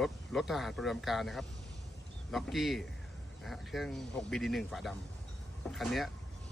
รถรถทหารประจำการนะครับล็อกกี้นะฮะเครื่อง 6BD1 ฝาดำคันนี้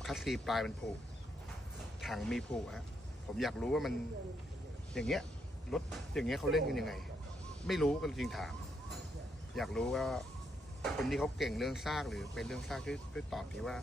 คัสซีปลายมันผูกถังมีผูกฮะผมอยากรู้ว่ามันอย่างเงี้ยรถอย่างเงี้ยเขาเล่นกันยังไง ไม่รู้กันจริงถาม อยากรู้ว่าคนที่เขาเก่งเรื่องซากหรือเป็นเรื่องซากที่ช่วยตอบทีว่า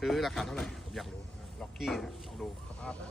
ซื้อราคาเท่าไหร่ผมอยากรู้ล็อกกี้นะลองดูสภาพนะ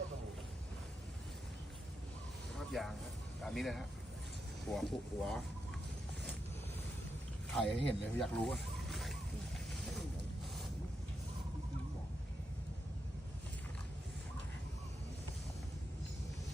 สภาพยางนะตามนี้นะฮะ หัวผุหัวถ่ายให้เห็นเลยอยากรู้อะ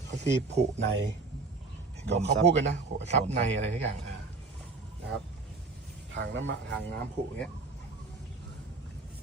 เขาซีผุในเขาเขาพูดกันนะหัวซับในอะไรทุกอย่างอ่านะครับทางน้ำมะทางน้ำผุเงี้ย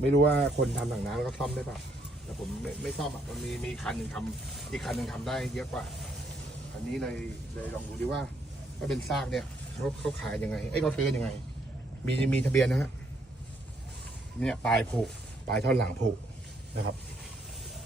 ไม่รู้ว่าคนทำถังน้ำแล้วก็ซ่อมได้ป่ะแต่ผมไม่ไม่ซ่อมอะมันมีมีคันหนึ่งทำอีกคันหนึ่งทำได้เยอะกว่า อันนี้เลยเลยลองดูดิว่า ถ้าเป็นซากเนี่ยเขาเขาขายยังไงไอ้ยเขาซื้อกันยังไง มีมีทะเบียนนะฮะเนี่ยปลายผูกปลายท่อนหลังผูกนะครับ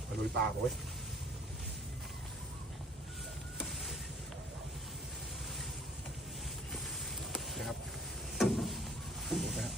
มาลุยปลาโอ้ยนะครับนะ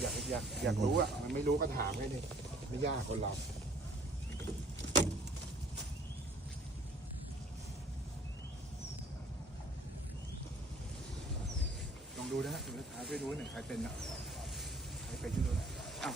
อยากอยากอยากรู้อะ มันไม่รู้ก็ถามให้ดิไม่ยากคนเรา ลอง ดูนะฮะเดี๋ยวท้ายไปดูหน่อยใครเป็นนะใครเป็นที่ดูหน่อยอ้าว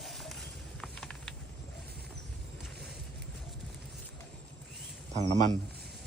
ถังน้ำมัน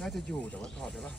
น่าจะอยู่แต่ว่าถอดไปปะ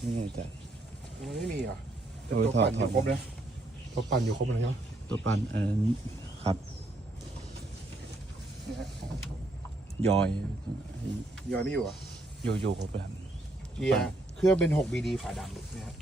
ไม่แน่ใจมันไม่มีเหรอแต่เออตัวปั่นถออดยู่ครบนะตัวปั่นอยู่ครบเลยเนาะตัวปันอันนั้นครับนี่ฮะยอยยอยไม่อยู่เหรอะโยโย่ครบแล้วครับเกียร์เครื่องเป็น 6BD ฝาดำนะฮะ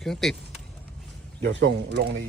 เครื่องติด เดี๋ยวส่งลงใน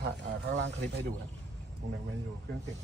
ถ่ายอ่าข้างล่างคลิปให้ดูครับลงในไว้ให้ดูเครื่องติด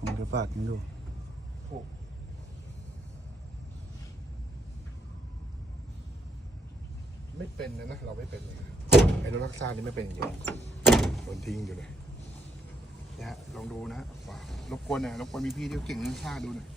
ผมจะฝากนี่ดูโอ้ไม่เป็นนะนะเราไม่เป็นเลยนะไอ้รถรักษานี่ไม่เป็นอย่างนี้โดนทิ้งอยู่เลยนะฮะลองดูนะฮะฝากรบกวนนะรบกวนมีพี่ที่เก่งเรื่องชาติดูหน่อย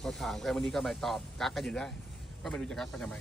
พอถามกันวันนี้ก็ไม่ตอบกักกันอยู่ได้ ก็ไม่รู้จะกักกันทำไม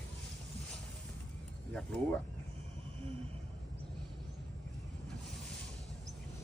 อยากรู้อะอืม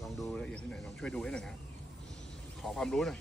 ลองดูละเอียดที่ไหนอยลองช่วยดูให้หน่อยนะขอความรู้หน่อย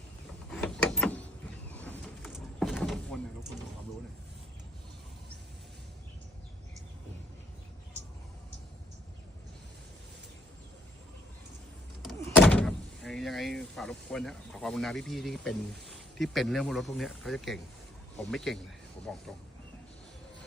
รบกวนหน่อยรบกวนขอความรู้หน่อยครับยังไงฝากรบกวนนะขอความกรุณาพี่ๆที่เป็นที่เป็นเรื่องรถพวกเนี้ยเขาจะเก่ง ผมไม่เก่งเลยผมบอกตรง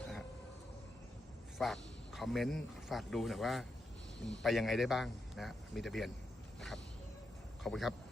นะฮะฝาก อมเมนต์ฝากดูหน่อยว่า ไปยังไงได้บ้างนะฮะมีทะเบียนนะครับ ขอบคุณครับ